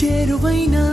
చేరువైనా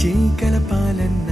చేకలపాలన్న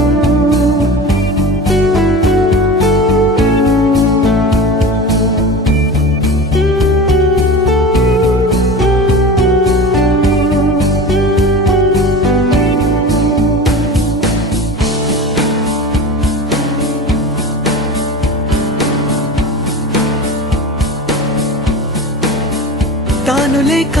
లేక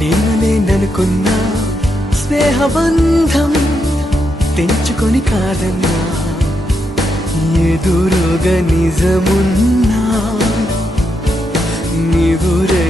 నేను లేననుకున్నా స్నేహబంధం తెంచుకొని కాదన్నా. ఎదురుగా నిజమున్నా నీవురే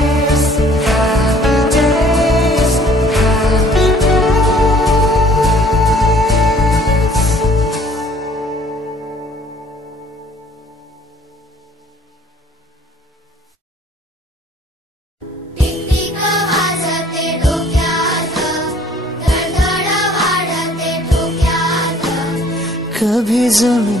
कभी जमी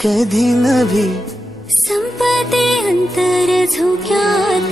कधी नभी संपते अंतर झोक्यात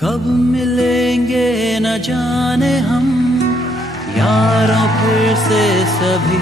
कब मिलेंगे न जाने हम यारों फिर से सभी।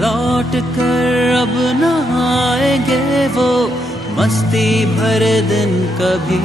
लौट कर अब न आएँगे वो मस्ती भरे दिन कभी।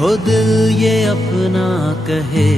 हो दिल ये अपना कहे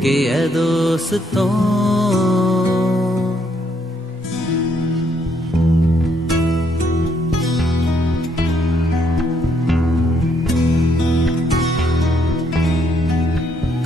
कि ए दोस्तों।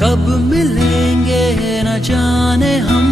कब मिलेंगे न जाने हम,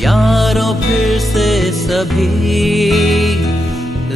यारों फिर से सभी।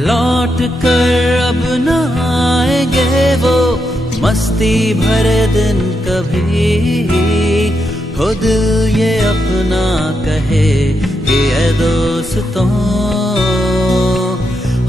लौट कर अब न आएंगे वो मस्ती भरे दिन कभी हो दिल ये अपना कहे कि ए दोस्तों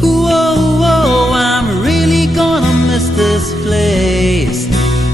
Whoa, whoa, I'm really gonna miss this place.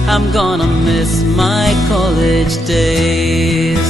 I'm gonna miss my college days.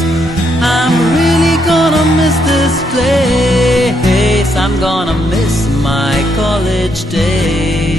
I'm really gonna miss this place. I'm gonna miss my college days.